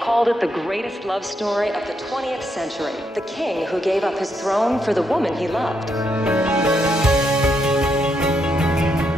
called it the greatest love story of the 20th century. The king who gave up his throne for the woman he loved.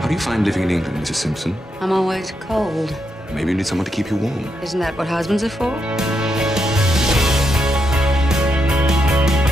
How do you find living in England, Mrs. Simpson? I'm always cold. Maybe you need someone to keep you warm. Isn't that what husbands are for?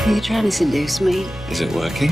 Are you trying to seduce me? Is it working?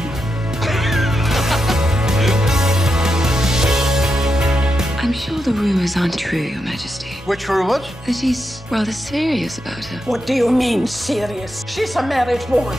Rumors aren't true, Your Majesty. Which rumors? That he's rather serious about her. What do you mean, serious? She's a married woman.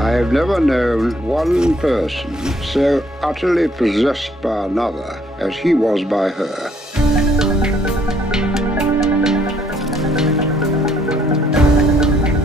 I have never known one person so utterly possessed by another as he was by her.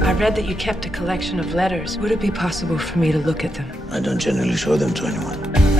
I read that you kept a collection of letters. Would it be possible for me to look at them? I don't generally show them to anyone.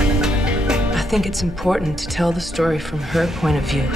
I think it's important to tell the story from her point of view.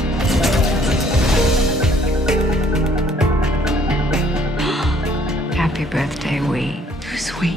Happy birthday, we. Who's we?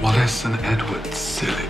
Wallis and Edward, silly.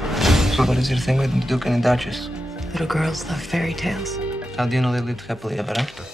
So what is your thing with the Duke and the Duchess? Little girls love fairy tales. How do you know they lived happily ever after?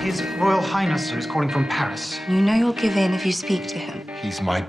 His Royal Highness is calling from Paris. You know you'll give in if you speak to him. He's my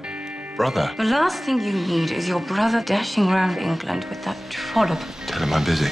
brother. The last thing you need is your brother dashing around England with that trollop. Tell him I'm busy.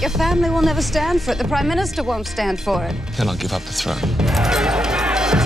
Your family will never stand for it. The Prime Minister won't stand for it. Then I'll give up the throne.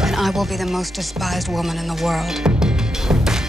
And I will be the most despised woman in the world.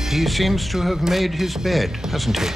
He seems to have made his bed, hasn't he?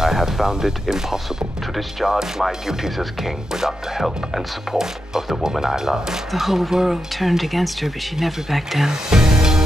I have found it impossible to discharge my duties as king without the help and support of the woman I love. The whole world turned against her, but she never backed down.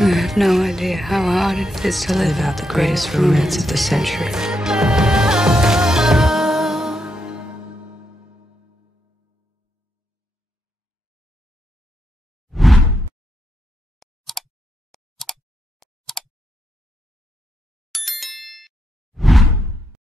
You have no idea how hard it is to live out the greatest romance of the century.